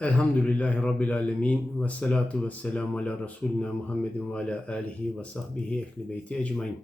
Elhamdülillahi Rabbil Alemin ve salatu ve selamu ala Resulina Muhammedin ve ala alihi ve sahbihi ehli beyti ecmain.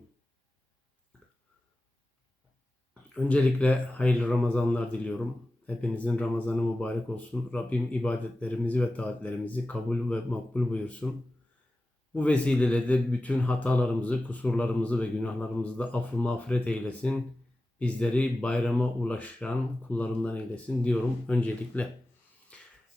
Öncelikle hayırlı Ramazanlar diliyorum. Hepinizin Ramazanı mübarek olsun. Rabbim ibadetlerimizi ve taatlerimizi kabul ve makbul buyursun. Bu vesileyle de bütün hatalarımızı, kusurlarımızı ve günahlarımızı da affı mağfiret eylesin. Bizleri bayrama ulaşan kullarından eylesin diyorum öncelikle.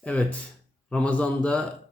Evet, Ramazan'da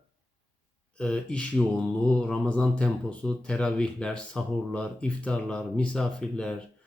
e, iş yoğunluğu, Ramazan temposu, teravihler, sahurlar, iftarlar, misafirler,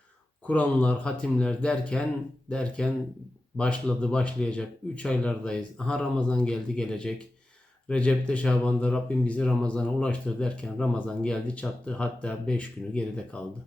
Kur'anlar, hatimler derken derken başladı, başlayacak. 3 aylardayız. Aha Ramazan geldi, gelecek. Recep'te, Şaban'da Rabbim bizi Ramazan'a ulaştır derken Ramazan geldi, çattı. Hatta 5 günü geride kaldı.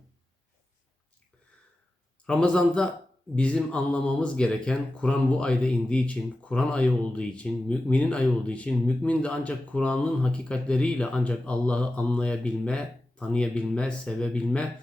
Ramazan'da bizim anlamamız gereken Kur'an bu ayda indiği için, Kur'an ayı olduğu için, müminin ayı olduğu için, mümin de ancak Kur'an'ın hakikatleriyle ancak Allah'ı anlayabilme, tanıyabilme, sevebilme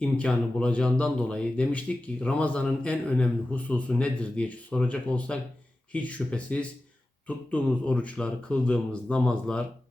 imkanı bulacağından dolayı demiştik ki Ramazan'ın en önemli hususu nedir diye soracak olsak hiç şüphesiz tuttuğumuz oruçlar, kıldığımız namazlar,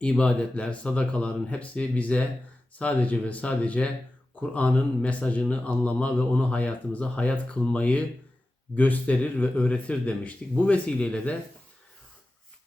ibadetler, sadakaların hepsi bize sadece ve sadece Kur'an'ın mesajını anlama ve onu hayatımıza hayat kılmayı gösterir ve öğretir demiştik. Bu vesileyle de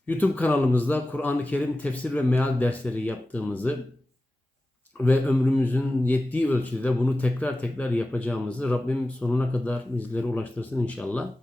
YouTube kanalımızda Kur'an-ı Kerim tefsir ve meal dersleri yaptığımızı ve ömrümüzün yettiği ölçüde bunu tekrar tekrar yapacağımızı Rabbim sonuna kadar bizlere ulaştırsın inşallah.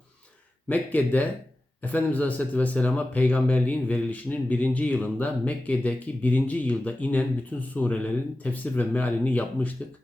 Mekke'de Efendimiz Aleyhisselatü Vesselam'a peygamberliğin verilişinin birinci yılında Mekke'deki birinci yılda inen bütün surelerin tefsir ve mealini yapmıştık.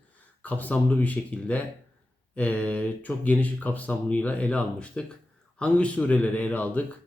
Kapsamlı bir şekilde e, çok geniş bir kapsamlıyla ele almıştık. Hangi sureleri ele aldık?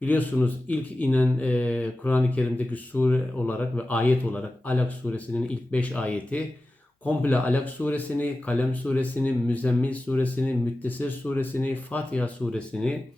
Biliyorsunuz ilk inen e, Kur'an-ı Kerim'deki sure olarak ve ayet olarak Alak suresinin ilk 5 ayeti komple Alak suresini, Kalem suresini, Müzemmil suresini, Müttesir suresini, Fatiha suresini,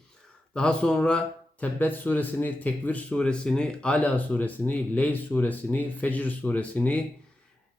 daha sonra Tebbet suresini, Tekvir suresini, Ala suresini, Leyl suresini, Fecr suresini,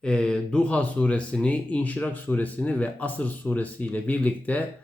e, Duha suresini, İnşirak suresini ve Asır suresi ile birlikte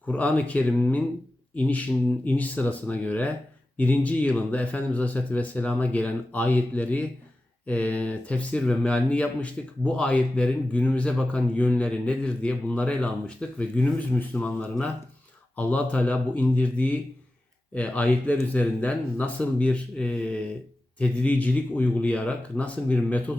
Kur'an-ı Kerim'in inişin, iniş sırasına göre birinci yılında Efendimiz Aleyhisselatü Vesselam'a gelen ayetleri e, tefsir ve mealini yapmıştık. Bu ayetlerin günümüze bakan yönleri nedir diye bunları ele almıştık ve günümüz Müslümanlarına allah Teala bu indirdiği e, ayetler üzerinden nasıl bir e, tedricilik uygulayarak, nasıl bir metot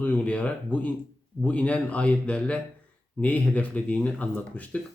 uygulayarak bu in, bu inen ayetlerle neyi hedeflediğini anlatmıştık.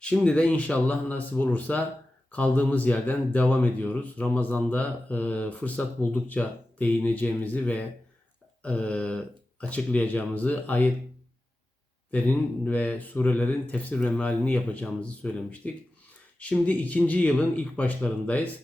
Şimdi de inşallah nasip olursa kaldığımız yerden devam ediyoruz. Ramazan'da e, fırsat buldukça değineceğimizi ve e, açıklayacağımızı ayetlerin ve surelerin tefsir ve mealini yapacağımızı söylemiştik. Şimdi ikinci yılın ilk başlarındayız.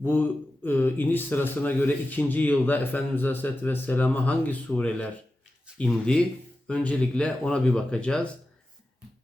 Bu e, iniş sırasına göre ikinci yılda Efendimiz Aleyhisselatü Vesselam'a hangi sureler indi? Öncelikle ona bir bakacağız.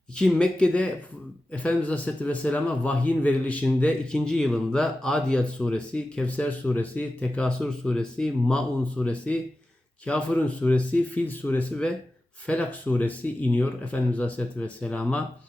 İki Mekke'de Efendimiz Aleyhisselatü Vesselam'a vahyin verilişinde ikinci yılında Adiyat suresi, Kevser suresi, Tekasur suresi, Maun suresi, Kafirun suresi, Fil suresi ve Felak suresi iniyor Efendimiz Aleyhisselatü Vesselam'a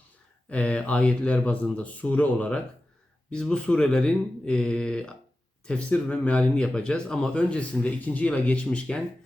e, ayetler bazında sure olarak. Biz bu surelerin e, tefsir ve mealini yapacağız ama öncesinde ikinci yıla geçmişken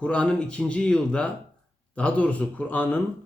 Kur'an'ın ikinci yılda daha doğrusu Kur'an'ın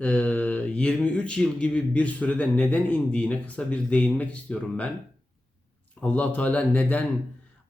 23 yıl gibi bir sürede neden indiğine kısa bir değinmek istiyorum ben. Allah Teala neden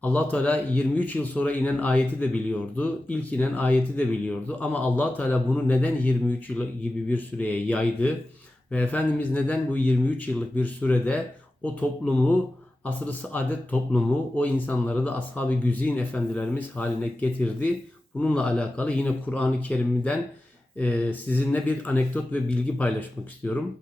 Allah Teala 23 yıl sonra inen ayeti de biliyordu. İlk inen ayeti de biliyordu ama Allah Teala bunu neden 23 yıl gibi bir süreye yaydı ve Efendimiz neden bu 23 yıllık bir sürede o toplumu asr-ı saadet toplumu o insanları da ashab-ı güzin efendilerimiz haline getirdi. Bununla alakalı yine Kur'an-ı Kerim'den e, sizinle bir anekdot ve bilgi paylaşmak istiyorum.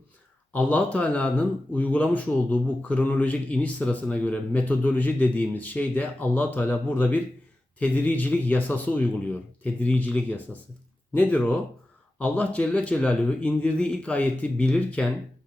allah Teala'nın uygulamış olduğu bu kronolojik iniş sırasına göre metodoloji dediğimiz şeyde allah Teala burada bir tedricilik yasası uyguluyor. Tedricilik yasası. Nedir o? Allah Celle Celaluhu indirdiği ilk ayeti bilirken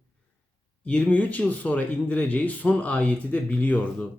23 yıl sonra indireceği son ayeti de biliyordu.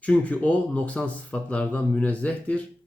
Çünkü o noksan sıfatlardan münezzehtir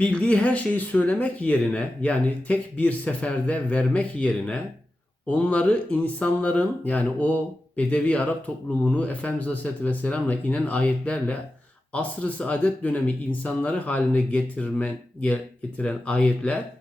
bildiği her şeyi söylemek yerine yani tek bir seferde vermek yerine onları insanların yani o Bedevi Arap toplumunu Efendimiz Aleyhisselatü Vesselam'la inen ayetlerle asr-ı saadet dönemi insanları haline getirme, getiren ayetler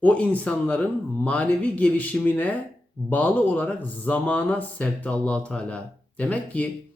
o insanların manevi gelişimine bağlı olarak zamana serpti allah Teala. Demek ki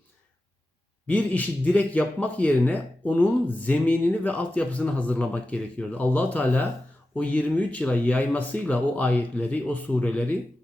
bir işi direkt yapmak yerine onun zeminini ve altyapısını hazırlamak gerekiyordu. allah Teala o 23 yıla yaymasıyla o ayetleri, o sureleri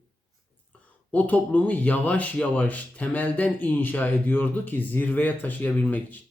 o toplumu yavaş yavaş temelden inşa ediyordu ki zirveye taşıyabilmek için.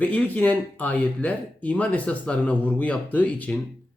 Ve ilk inen ayetler iman esaslarına vurgu yaptığı için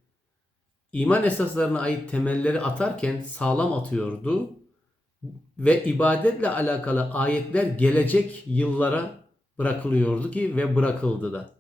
iman esaslarına ait temelleri atarken sağlam atıyordu ve ibadetle alakalı ayetler gelecek yıllara bırakılıyordu ki ve bırakıldı da.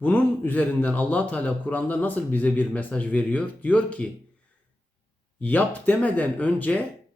Bunun üzerinden Allah Teala Kur'an'da nasıl bize bir mesaj veriyor? Diyor ki yap demeden önce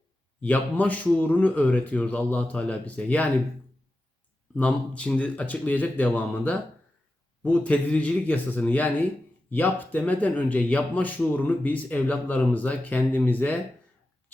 yapma şuurunu öğretiyordu Allah Teala bize. Yani şimdi açıklayacak devamında bu tedricilik yasasını yani yap demeden önce yapma şuurunu biz evlatlarımıza, kendimize,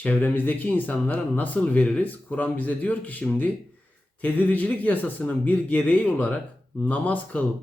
çevremizdeki insanlara nasıl veririz? Kur'an bize diyor ki şimdi tedricilik yasasının bir gereği olarak namaz kıl,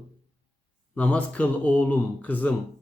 namaz kıl oğlum, kızım.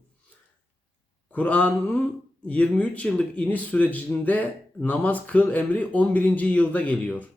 Kur'an'ın 23 yıllık iniş sürecinde namaz kıl emri 11. yılda geliyor.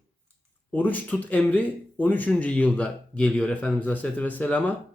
Oruç tut emri 13. yılda geliyor Efendimiz Aleyhisselatü Vesselam'a.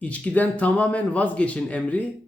İçkiden tamamen vazgeçin emri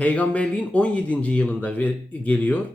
peygamberliğin 17. yılında geliyor.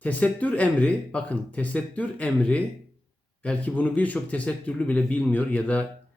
Tesettür emri, bakın tesettür emri belki bunu birçok tesettürlü bile bilmiyor ya da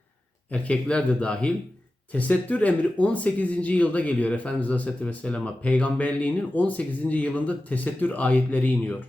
erkekler de dahil. Tesettür emri 18. yılda geliyor Efendimiz Aleyhisselatü Vesselam'a. Peygamberliğinin 18. yılında tesettür ayetleri iniyor.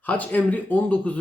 Hac emri 19.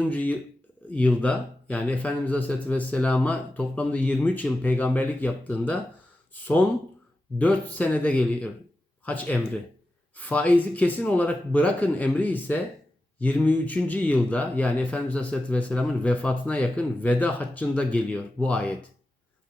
yılda yani Efendimiz Aleyhisselatü Vesselam'a toplamda 23 yıl peygamberlik yaptığında son 4 senede geliyor hac emri. Faizi kesin olarak bırakın emri ise 23. yılda yani Efendimiz Aleyhisselatü Vesselam'ın vefatına yakın veda haccında geliyor bu ayet.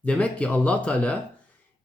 Demek ki allah Teala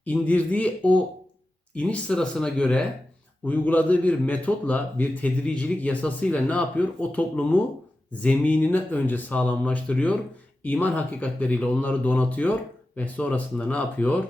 indirdiği o iniş sırasına göre uyguladığı bir metotla, bir tedricilik yasasıyla ne yapıyor? O toplumu zeminine önce sağlamlaştırıyor. iman hakikatleriyle onları donatıyor ve sonrasında ne yapıyor?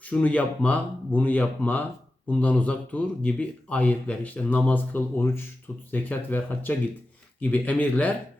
Şunu yapma, bunu yapma, bundan uzak dur gibi ayetler işte namaz kıl, oruç tut, zekat ver, hacca git gibi emirler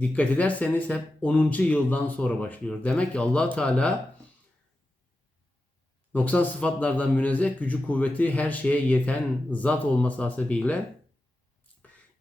dikkat ederseniz hep 10. yıldan sonra başlıyor. Demek ki allah Teala noksan sıfatlardan münezzeh gücü kuvveti her şeye yeten zat olması hasebiyle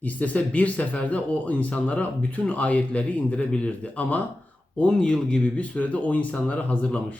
istese bir seferde o insanlara bütün ayetleri indirebilirdi. Ama 10 yıl gibi bir sürede o insanları hazırlamış.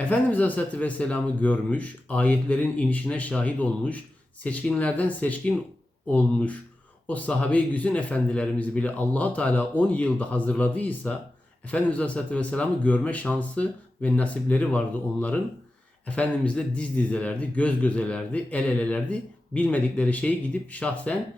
Efendimiz Aleyhisselatü Vesselam'ı görmüş, ayetlerin inişine şahit olmuş, seçkinlerden seçkin olmuş. O sahabe-i güzün efendilerimizi bile allah Teala 10 yılda hazırladıysa Efendimiz Aleyhisselatü Vesselam'ı görme şansı ve nasipleri vardı onların. Efendimiz de diz dizelerdi, göz gözelerdi, el elelerdi. Bilmedikleri şeyi gidip şahsen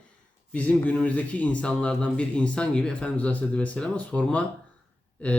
bizim günümüzdeki insanlardan bir insan gibi Efendimiz Aleyhisselatü Vesselam'a sorma e,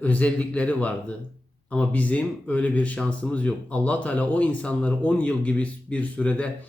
özellikleri vardı. Ama bizim öyle bir şansımız yok. allah Teala o insanları 10 yıl gibi bir sürede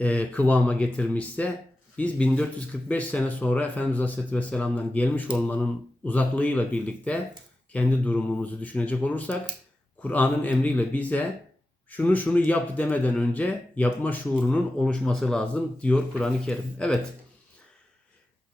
e, kıvama getirmişse biz 1445 sene sonra Efendimiz Aleyhisselatü Vesselam'dan gelmiş olmanın uzaklığıyla birlikte kendi durumumuzu düşünecek olursak Kur'an'ın emriyle bize şunu şunu yap demeden önce yapma şuurunun oluşması lazım diyor Kur'an-ı Kerim. Evet.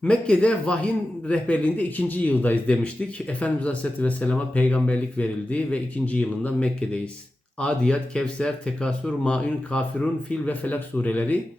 Mekke'de vahyin rehberliğinde ikinci yıldayız demiştik. Efendimiz Aleyhisselatü Vesselam'a peygamberlik verildi ve ikinci yılında Mekke'deyiz. Adiyat, Kevser, Tekasür, Maün, Kafirun, Fil ve Felak sureleri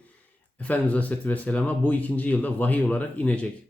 Efendimiz Aleyhisselatü Vesselam'a bu ikinci yılda vahiy olarak inecek.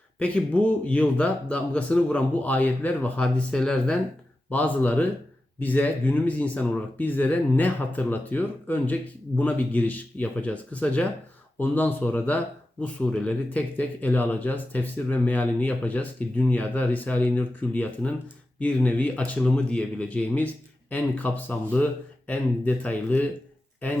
Peki bu yılda damgasını vuran bu ayetler ve hadiselerden bazıları bize günümüz insan olarak bizlere ne hatırlatıyor? Önce buna bir giriş yapacağız kısaca. Ondan sonra da bu sureleri tek tek ele alacağız. Tefsir ve mealini yapacağız ki dünyada Risale-i Nur külliyatının bir nevi açılımı diyebileceğimiz en kapsamlı, en detaylı, en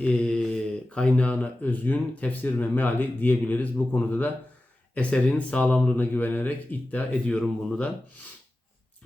e, kaynağına özgün tefsir ve meali diyebiliriz. Bu konuda da eserin sağlamlığına güvenerek iddia ediyorum bunu da.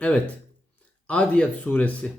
Evet. Adiyat suresi.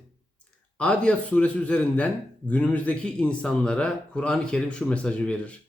Adiyat suresi üzerinden günümüzdeki insanlara Kur'an-ı Kerim şu mesajı verir.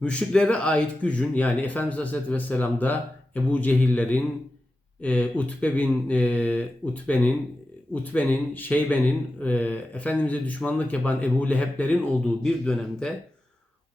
Müşriklere ait gücün yani Efendimiz Aleyhisselatü Vesselam'da Ebu Cehillerin, e, Utbe bin e, Utbe'nin, Utbe'nin, Şeybe'nin, e, Efendimiz'e düşmanlık yapan Ebu Leheb'lerin olduğu bir dönemde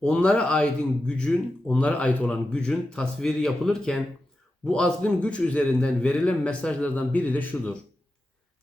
onlara aitin gücün, onlara ait olan gücün tasviri yapılırken bu azgın güç üzerinden verilen mesajlardan biri de şudur.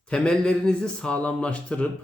Temellerinizi sağlamlaştırıp,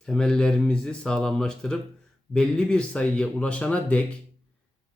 temellerimizi sağlamlaştırıp belli bir sayıya ulaşana dek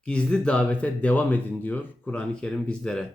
gizli davete devam edin diyor Kur'an-ı Kerim bizlere.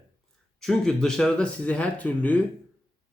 Çünkü dışarıda sizi her türlü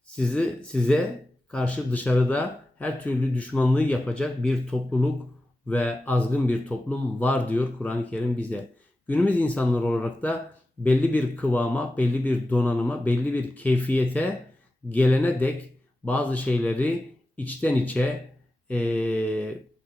sizi size karşı dışarıda her türlü düşmanlığı yapacak bir topluluk ve azgın bir toplum var diyor Kur'an-ı Kerim bize. Günümüz insanları olarak da belli bir kıvama, belli bir donanıma, belli bir keyfiyete gelene dek bazı şeyleri içten içe e,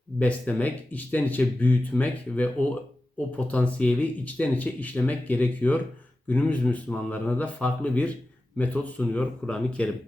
beslemek, içten içe büyütmek ve o o potansiyeli içten içe işlemek gerekiyor. Günümüz Müslümanlarına da farklı bir metot sunuyor Kur'an-ı Kerim.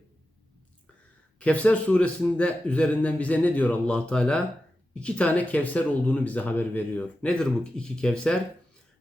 Kevser suresinde üzerinden bize ne diyor allah Teala? İki tane Kevser olduğunu bize haber veriyor. Nedir bu iki Kevser?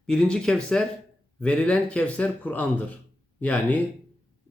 Birinci Kevser, verilen Kevser Kur'an'dır. Yani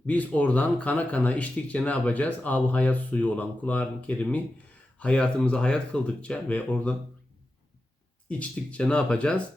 biz oradan kana kana içtikçe ne yapacağız? Ab hayat suyu olan Kur'an-ı Kerim'i hayatımıza hayat kıldıkça ve oradan içtikçe ne yapacağız?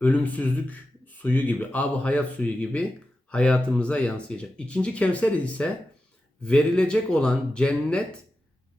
Ölümsüzlük suyu gibi, ab hayat suyu gibi hayatımıza yansıyacak. İkinci Kevser ise verilecek olan cennet,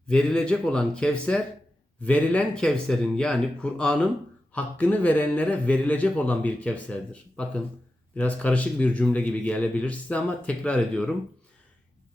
verilecek olan Kevser, verilen Kevser'in yani Kur'an'ın hakkını verenlere verilecek olan bir Kevser'dir. Bakın biraz karışık bir cümle gibi gelebilir size ama tekrar ediyorum.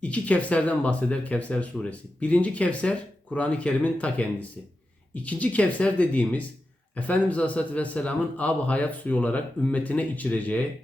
İki Kevser'den bahseder Kevser suresi. Birinci Kevser Kur'an-ı Kerim'in ta kendisi. İkinci Kevser dediğimiz Efendimiz Aleyhisselatü Vesselam'ın ab hayat suyu olarak ümmetine içireceği,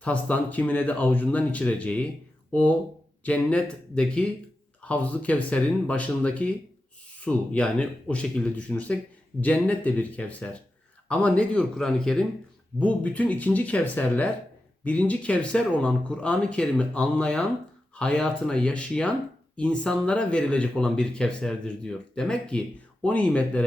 tastan kimine de avucundan içireceği o cennetteki Havz-ı Kevser'in başındaki su yani o şekilde düşünürsek cennet de bir Kevser. Ama ne diyor Kur'an-ı Kerim? Bu bütün ikinci Kevserler birinci Kevser olan Kur'an-ı Kerim'i anlayan, hayatına yaşayan insanlara verilecek olan bir Kevser'dir diyor. Demek ki o nimetlere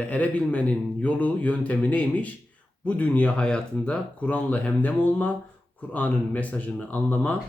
erebilmenin yolu, yöntemi neymiş? Bu dünya hayatında Kur'an'la hemdem olma, Kur'an'ın mesajını anlama,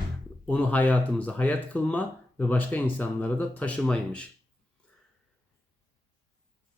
onu hayatımıza hayat kılma ve başka insanlara da taşımaymış.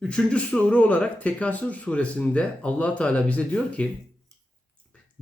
Üçüncü sure olarak Tekasür suresinde allah Teala bize diyor ki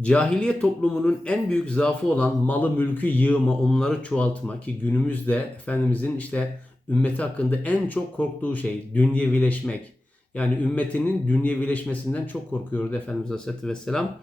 cahiliye toplumunun en büyük zaafı olan malı mülkü yığma, onları çoğaltma ki günümüzde Efendimizin işte ümmeti hakkında en çok korktuğu şey dünyevileşmek. Yani ümmetinin dünyevileşmesinden çok korkuyordu Efendimiz Aleyhisselatü Vesselam.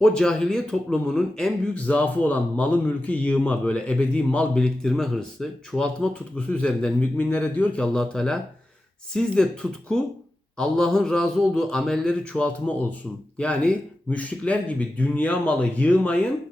O cahiliye toplumunun en büyük zaafı olan malı mülkü yığma böyle ebedi mal biriktirme hırsı, çoğaltma tutkusu üzerinden müminlere diyor ki allah Teala sizde tutku Allah'ın razı olduğu amelleri çoğaltma olsun. Yani müşrikler gibi dünya malı yığmayın,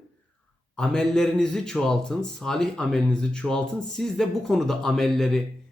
amellerinizi çoğaltın, salih amelinizi çoğaltın. Siz de bu konuda amelleri,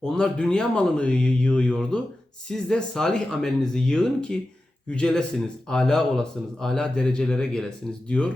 onlar dünya malını yığıyordu. Siz de salih amelinizi yığın ki yücelesiniz, ala olasınız, ala derecelere gelesiniz diyor.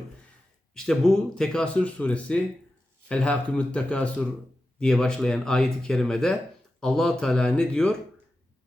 İşte bu Tekasür suresi El Hakimut Tekasür diye başlayan ayeti kerimede allah Teala ne diyor?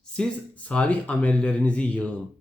Siz salih amellerinizi yığın.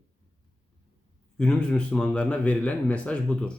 Günümüz Müslümanlarına verilen mesaj budur.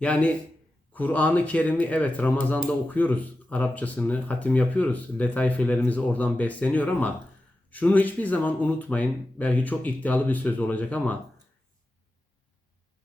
Yani Kur'an-ı Kerim'i evet Ramazan'da okuyoruz. Arapçasını hatim yapıyoruz. Letaifelerimiz oradan besleniyor ama şunu hiçbir zaman unutmayın. Belki çok iddialı bir söz olacak ama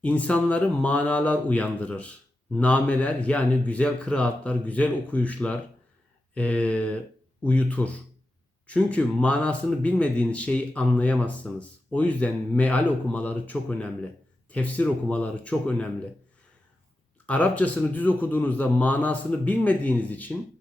insanları manalar uyandırır. Nameler yani güzel kıraatlar, güzel okuyuşlar e, uyutur. Çünkü manasını bilmediğiniz şeyi anlayamazsınız. O yüzden meal okumaları çok önemli. Tefsir okumaları çok önemli. Arapçasını düz okuduğunuzda manasını bilmediğiniz için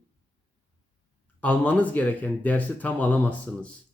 almanız gereken dersi tam alamazsınız.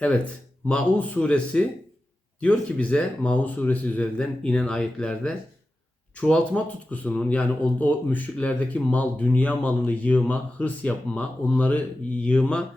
Evet, Maun suresi diyor ki bize Maun suresi üzerinden inen ayetlerde çoğaltma tutkusunun yani o, o müşriklerdeki mal, dünya malını yığma, hırs yapma, onları yığma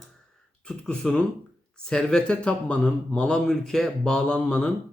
tutkusunun servete tapmanın, mala mülke bağlanmanın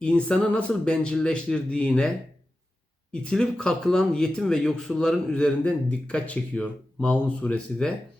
insanı nasıl bencilleştirdiğine itilip kalkılan yetim ve yoksulların üzerinden dikkat çekiyor Maun suresi de.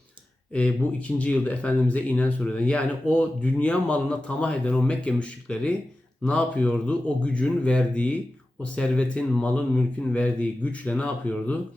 e, bu ikinci yılda Efendimiz'e inen sureden. Yani o dünya malına tamah eden o Mekke müşrikleri ne yapıyordu? O gücün verdiği, o servetin, malın, mülkün verdiği güçle ne yapıyordu?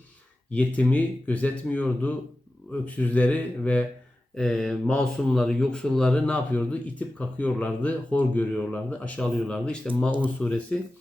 Yetimi gözetmiyordu. Öksüzleri ve e, masumları, yoksulları ne yapıyordu? İtip kakıyorlardı, hor görüyorlardı, aşağılıyorlardı. İşte Maun suresi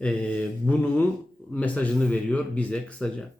e, bunun mesajını veriyor bize kısaca.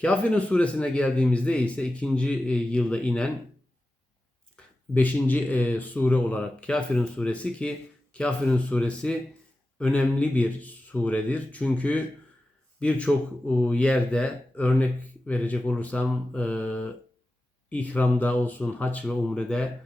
Kafirin suresine geldiğimizde ise ikinci e, yılda inen beşinci e, sure olarak Kafirin suresi ki Kafirin suresi önemli bir suredir. Çünkü birçok yerde örnek verecek olursam e, ikramda olsun, haç ve umrede,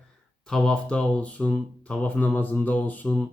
tavafta olsun, tavaf namazında olsun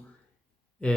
e,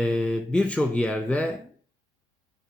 birçok yerde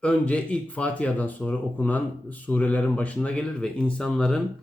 önce ilk Fatiha'dan sonra okunan surelerin başına gelir ve insanların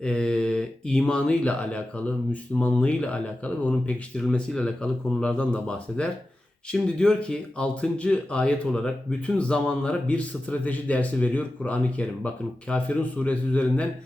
e, imanıyla alakalı, Müslümanlığıyla alakalı ve onun pekiştirilmesiyle alakalı konulardan da bahseder. Şimdi diyor ki 6. ayet olarak bütün zamanlara bir strateji dersi veriyor Kur'an-ı Kerim. Bakın Kafirun suresi üzerinden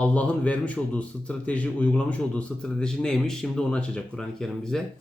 Allah'ın vermiş olduğu strateji, uygulamış olduğu strateji neymiş? Şimdi onu açacak Kur'an-ı Kerim bize.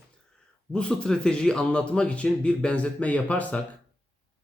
Bu stratejiyi anlatmak için bir benzetme yaparsak,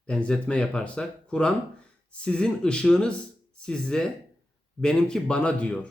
benzetme yaparsak, Kur'an sizin ışığınız size, benimki bana diyor.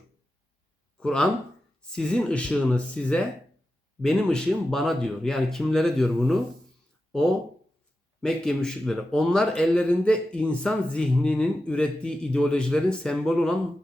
Kur'an sizin ışığınız size, benim ışığım bana diyor. Yani kimlere diyor bunu? O Mekke müşrikleri. Onlar ellerinde insan zihninin ürettiği ideolojilerin sembol olan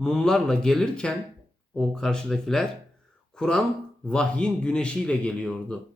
mumlarla gelirken o karşıdakiler Kur'an vahyin güneşiyle geliyordu.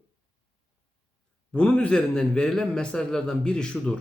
Bunun üzerinden verilen mesajlardan biri şudur.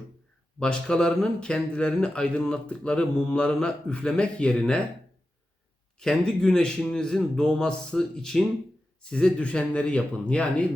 Başkalarının kendilerini aydınlattıkları mumlarına üflemek yerine kendi güneşinizin doğması için size düşenleri yapın. Yani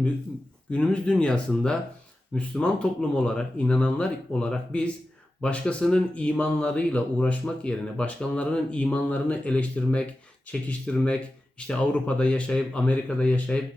günümüz dünyasında Müslüman toplum olarak, inananlar olarak biz başkasının imanlarıyla uğraşmak yerine başkalarının imanlarını eleştirmek, çekiştirmek, işte Avrupa'da yaşayıp Amerika'da yaşayıp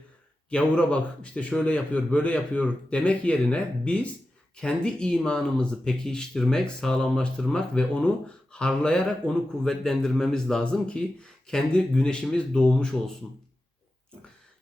gavura bak işte şöyle yapıyor, böyle yapıyor demek yerine biz kendi imanımızı pekiştirmek, sağlamlaştırmak ve onu harlayarak onu kuvvetlendirmemiz lazım ki kendi güneşimiz doğmuş olsun.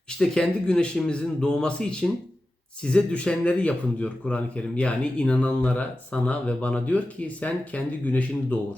İşte kendi güneşimizin doğması için size düşenleri yapın diyor Kur'an-ı Kerim. Yani inananlara, sana ve bana diyor ki sen kendi güneşini doğur.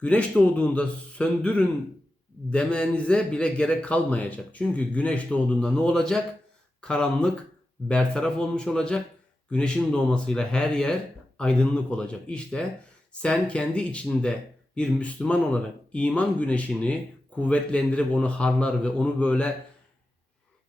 Güneş doğduğunda söndürün demenize bile gerek kalmayacak. Çünkü güneş doğduğunda ne olacak? Karanlık bertaraf olmuş olacak. Güneşin doğmasıyla her yer aydınlık olacak. İşte sen kendi içinde bir Müslüman olarak iman güneşini kuvvetlendirip onu harlar ve onu böyle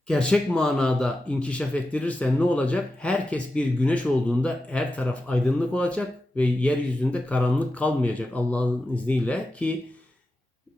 gerçek manada inkişaf ettirirsen ne olacak? Herkes bir güneş olduğunda her taraf aydınlık olacak ve yeryüzünde karanlık kalmayacak Allah'ın izniyle ki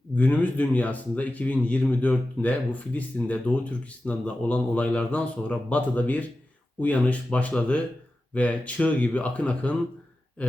günümüz dünyasında 2024'te bu Filistin'de Doğu Türkistan'da olan olaylardan sonra batıda bir uyanış başladı ve çığ gibi akın akın e,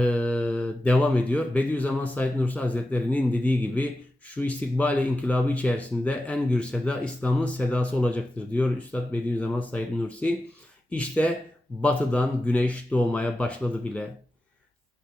devam ediyor. Bediüzzaman Said Nursi Hazretleri'nin dediği gibi şu istikbale inkılabı içerisinde en gür seda İslam'ın sedası olacaktır diyor Üstad Bediüzzaman Said Nursi. İşte batıdan güneş doğmaya başladı bile.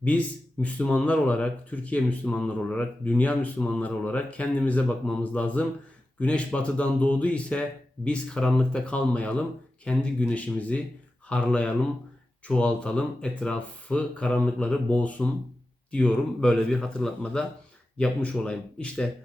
Biz Müslümanlar olarak, Türkiye Müslümanlar olarak, dünya Müslümanları olarak kendimize bakmamız lazım. Güneş batıdan doğdu ise biz karanlıkta kalmayalım. Kendi güneşimizi harlayalım, çoğaltalım. Etrafı, karanlıkları boğsun diyorum. Böyle bir hatırlatmada yapmış olayım. İşte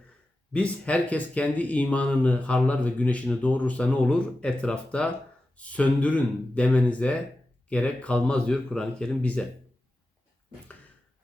biz herkes kendi imanını harlar ve güneşini doğurursa ne olur? Etrafta söndürün demenize gerek kalmaz diyor Kur'an-ı Kerim bize.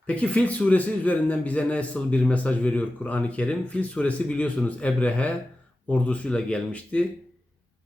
Peki Fil suresi üzerinden bize nasıl bir mesaj veriyor Kur'an-ı Kerim? Fil suresi biliyorsunuz Ebrehe ordusuyla gelmişti.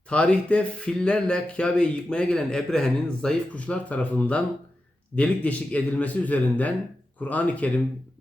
Tarihte fillerle Kabe'yi yıkmaya gelen Ebrehe'nin zayıf kuşlar tarafından delik deşik edilmesi üzerinden Kur'an-ı Kerim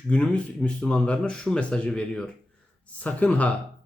günümüz Müslümanlarına şu mesajı veriyor. Sakın ha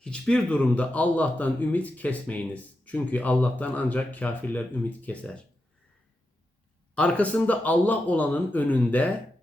hiçbir durumda Allah'tan ümit kesmeyiniz. Çünkü Allah'tan ancak kafirler ümit keser. Arkasında Allah olanın önünde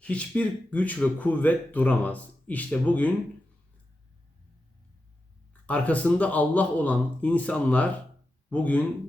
hiçbir güç ve kuvvet duramaz. İşte bugün arkasında Allah olan insanlar bugün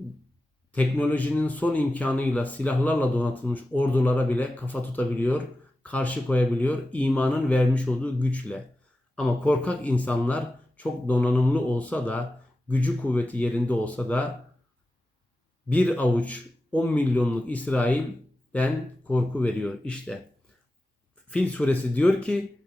teknolojinin son imkanıyla silahlarla donatılmış ordulara bile kafa tutabiliyor karşı koyabiliyor imanın vermiş olduğu güçle. Ama korkak insanlar çok donanımlı olsa da, gücü kuvveti yerinde olsa da bir avuç 10 milyonluk İsrail'den korku veriyor. İşte Fil suresi diyor ki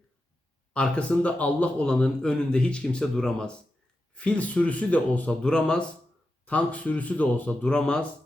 arkasında Allah olanın önünde hiç kimse duramaz. Fil sürüsü de olsa duramaz. Tank sürüsü de olsa duramaz.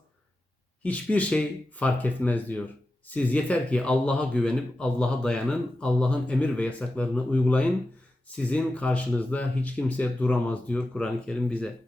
Hiçbir şey fark etmez diyor. Siz yeter ki Allah'a güvenip Allah'a dayanın. Allah'ın emir ve yasaklarını uygulayın. Sizin karşınızda hiç kimse duramaz diyor Kur'an-ı Kerim bize.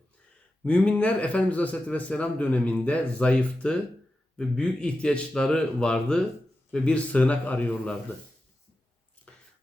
Müminler Efendimiz Aleyhisselatü Vesselam döneminde zayıftı ve büyük ihtiyaçları vardı ve bir sığınak arıyorlardı.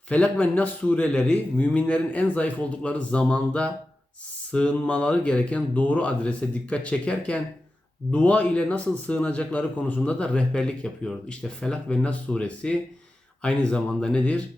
Felak ve Nas sureleri müminlerin en zayıf oldukları zamanda sığınmaları gereken doğru adrese dikkat çekerken dua ile nasıl sığınacakları konusunda da rehberlik yapıyordu. İşte Felak ve Nas suresi aynı zamanda nedir?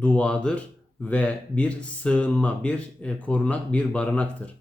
Duadır ve bir sığınma, bir e, korunak, bir barınaktır.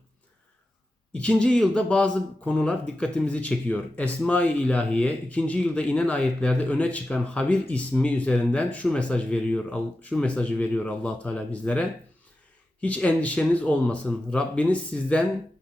İkinci yılda bazı konular dikkatimizi çekiyor. Esma-i İlahiye ikinci yılda inen ayetlerde öne çıkan Habir ismi üzerinden şu mesaj veriyor. Şu mesajı veriyor Allah Teala bizlere. Hiç endişeniz olmasın. Rabbiniz sizden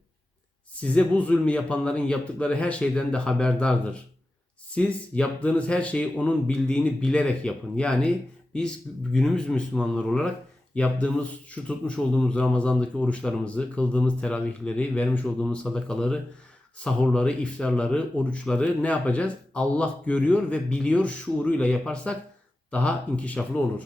size bu zulmü yapanların yaptıkları her şeyden de haberdardır. Siz yaptığınız her şeyi onun bildiğini bilerek yapın. Yani biz günümüz Müslümanlar olarak yaptığımız, şu tutmuş olduğumuz Ramazan'daki oruçlarımızı, kıldığımız teravihleri, vermiş olduğumuz sadakaları, sahurları, iftarları, oruçları ne yapacağız? Allah görüyor ve biliyor şuuruyla yaparsak daha inkişaflı olur.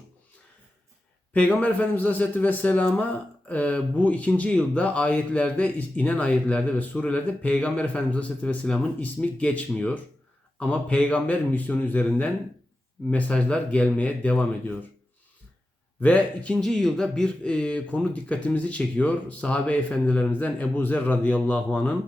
Peygamber Efendimiz Aleyhisselatü Vesselam'a bu ikinci yılda ayetlerde, inen ayetlerde ve surelerde Peygamber Efendimiz Aleyhisselatü Vesselam'ın ismi geçmiyor. Ama peygamber misyonu üzerinden mesajlar gelmeye devam ediyor. Ve ikinci yılda bir e, konu dikkatimizi çekiyor. Sahabe efendilerimizden Ebu Zer radıyallahu anh'ın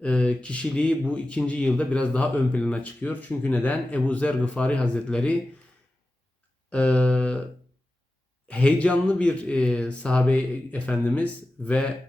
e, kişiliği bu ikinci yılda biraz daha ön plana çıkıyor. Çünkü neden? Ebu Zer Gıfari Hazretleri e, heyecanlı bir e, sahabe efendimiz ve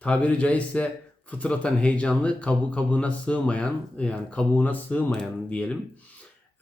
tabiri caizse fıtraten heyecanlı, kabu kabuğuna sığmayan yani kabuğuna sığmayan diyelim.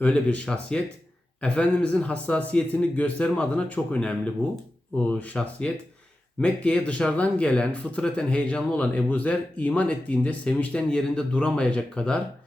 Öyle bir şahsiyet. Efendimizin hassasiyetini gösterme adına çok önemli bu o şahsiyet. Mekke'ye dışarıdan gelen, fıtraten heyecanlı olan Ebu Zer iman ettiğinde sevinçten yerinde duramayacak kadar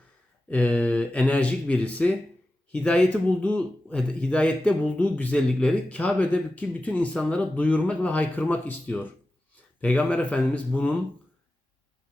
e, enerjik birisi. Hidayeti bulduğu, hidayette bulduğu güzellikleri Kabe'deki bütün insanlara duyurmak ve haykırmak istiyor. Peygamber Efendimiz bunun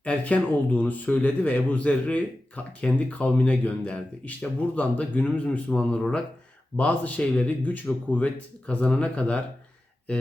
erken olduğunu söyledi ve Ebu Zer'i kendi kavmine gönderdi. İşte buradan da günümüz Müslümanlar olarak bazı şeyleri güç ve kuvvet kazanana kadar e,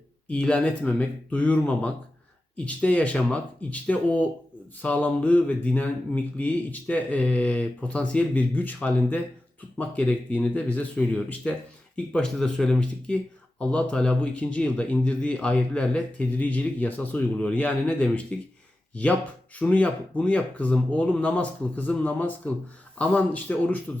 ilan etmemek, duyurmamak, içte yaşamak, içte o sağlamlığı ve dinamikliği içte e, potansiyel bir güç halinde tutmak gerektiğini de bize söylüyor. İşte ilk başta da söylemiştik ki Allah Teala bu ikinci yılda indirdiği ayetlerle tedricilik yasası uyguluyor. Yani ne demiştik? Yap, şunu yap, bunu yap kızım, oğlum namaz kıl, kızım namaz kıl. Aman işte oruç tut,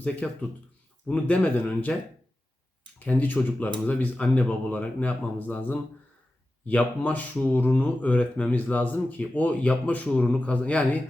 zekat tut. Bunu demeden önce kendi çocuklarımıza biz anne baba olarak ne yapmamız lazım? Yapma şuurunu öğretmemiz lazım ki o yapma şuurunu kazan yani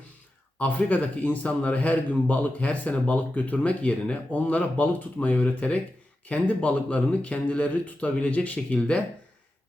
Afrika'daki insanlara her gün balık, her sene balık götürmek yerine onlara balık tutmayı öğreterek kendi balıklarını kendileri tutabilecek şekilde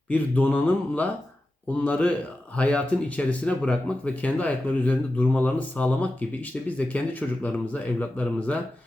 bir donanımla onları hayatın içerisine bırakmak ve kendi ayakları üzerinde durmalarını sağlamak gibi işte biz de kendi çocuklarımıza, evlatlarımıza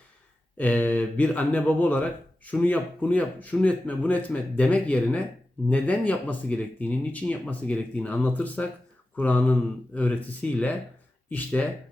e, bir anne baba olarak şunu yap, bunu yap, şunu etme, bunu etme demek yerine neden yapması gerektiğini, niçin yapması gerektiğini anlatırsak Kur'an'ın öğretisiyle işte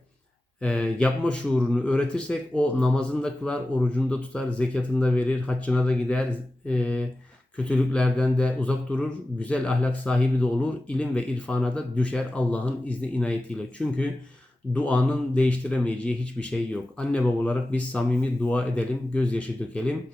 yapma şuurunu öğretirsek o namazında kılar, orucunda tutar, zekatında verir, haccına da gider, e, kötülüklerden de uzak durur, güzel ahlak sahibi de olur, ilim ve irfana da düşer Allah'ın izni inayetiyle. Çünkü duanın değiştiremeyeceği hiçbir şey yok. Anne baba olarak biz samimi dua edelim, gözyaşı dökelim.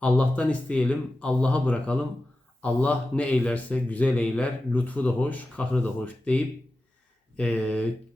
Allah'tan isteyelim, Allah'a bırakalım. Allah ne eylerse güzel eyler, lütfu da hoş, kahrı da hoş deyip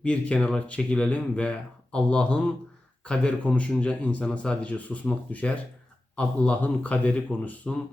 bir kenara çekilelim ve Allah'ın kader konuşunca insana sadece susmak düşer. Allah'ın kaderi konuşsun.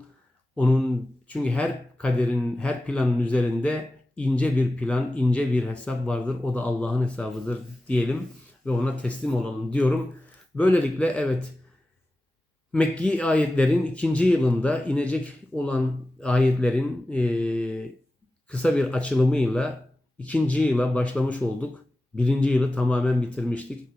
Onun çünkü her kaderin, her planın üzerinde ince bir plan, ince bir hesap vardır. O da Allah'ın hesabıdır diyelim ve ona teslim olalım diyorum. Böylelikle evet Mekki ayetlerin ikinci yılında inecek olan ayetlerin eee, kısa bir açılımıyla ikinci yıla başlamış olduk. Birinci yılı tamamen bitirmiştik.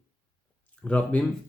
Rabbim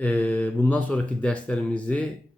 eee, bundan sonraki derslerimizi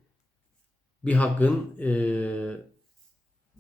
bir hakkın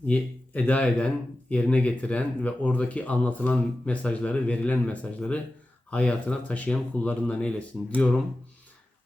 ye- eda eden, yerine getiren ve oradaki anlatılan mesajları, verilen mesajları hayatına taşıyan kullarından eylesin diyorum.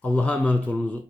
Allah'a emanet olunuz.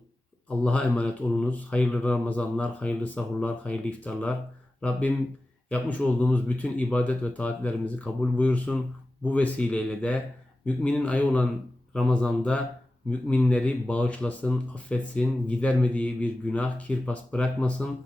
Allah'a emanet olunuz. Hayırlı Ramazanlar, hayırlı sahurlar, hayırlı iftarlar. Rabbim yapmış olduğumuz bütün ibadet ve taatlerimizi kabul buyursun. Bu vesileyle de müminin ayı olan Ramazan'da müminleri bağışlasın, affetsin, gidermediği bir günah, kirpas bırakmasın.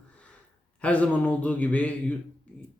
Her zaman olduğu gibi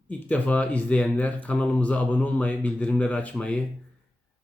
ilk defa izleyenler kanalımıza abone olmayı, bildirimleri açmayı,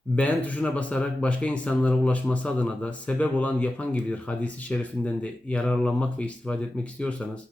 beğen tuşuna basarak başka insanlara ulaşması adına da sebep olan yapan gibidir hadisi şerifinden de yararlanmak ve istifade etmek istiyorsanız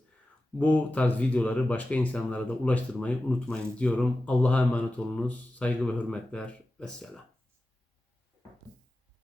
bu tarz videoları başka insanlara da ulaştırmayı unutmayın diyorum. Allah'a emanet olunuz. Saygı ve hürmetler. Vesselam.